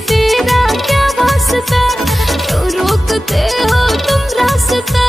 तेरा क्या वास्ता? क्यों रोकते हो तुम रास्ता?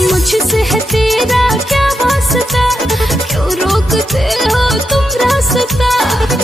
मुझसे है तेरा क्या वास्ता? क्यों रोकते हो तुम रास्ता?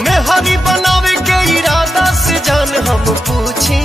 मैं हरी बनावे के इरादा से जान हम पूछी।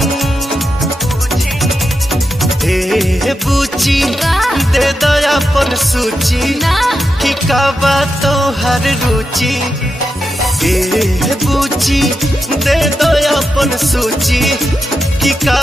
ए बूची दे दयापन सूची ना। कि का तो हर रुचि। ए बूची दे दयापन सूची कि का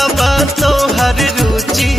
तो हर रुचि।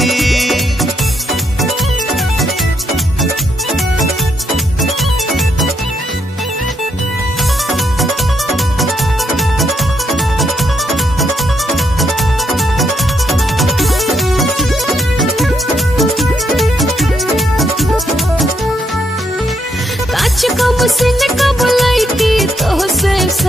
कब लैती तो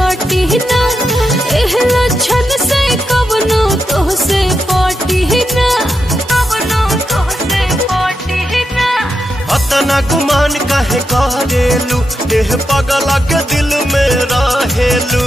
से सटी ना। एह लक्षण से कबनो तो ना। तो से ना। अतना गुमान काहे करेलू देह पगला के दिल में रहेलू।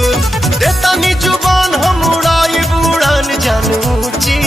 देतानी ज़ुबान हम उड़ाई बुड़ान जानूची।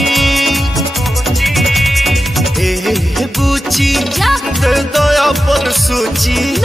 ए बूची जा। दे दो अपन सूची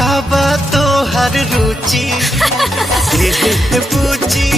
कि तो हर रुचि। पूछी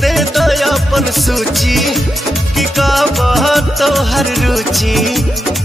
दे दो अपन सूची। कि का तो हर रुचि।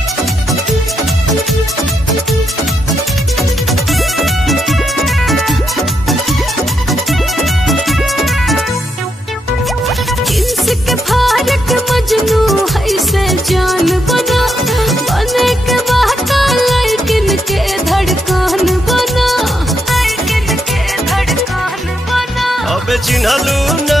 चिन्हलू ना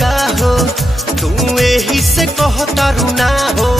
का हो तू एही से कहतारू ना हो।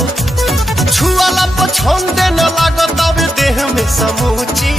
छुआला पछंदे न लागत अब देह में समूची।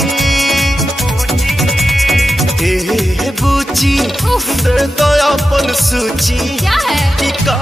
ए बूची दे अपन सूची। क्या है? कि का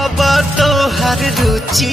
तो हर रुचि।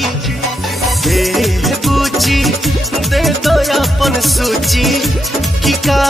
ए बूची दे दो अपन सूची। कि का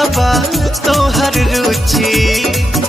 तो हर रुचि।